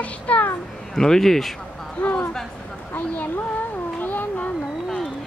až tam. No vidíš. No. A je malý, je na malý.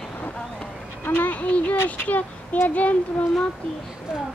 A najdu ještě jeden pro Matýska.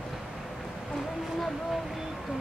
Aby mu nebylo líto.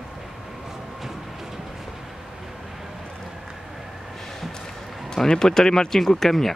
Hlavně pojď tady Martinku ke mně.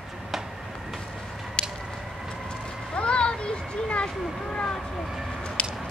Motoráček.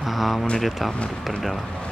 Aha, on jde tam do prdele.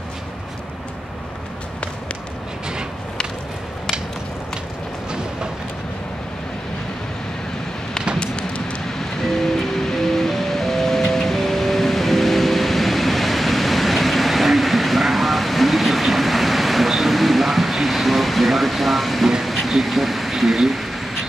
9534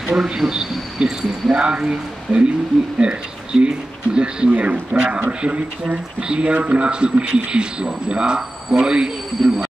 společností České dráhy linky S3 ze směru Praha-Vršovice přijel k nástupišti číslo 2 kolej 2.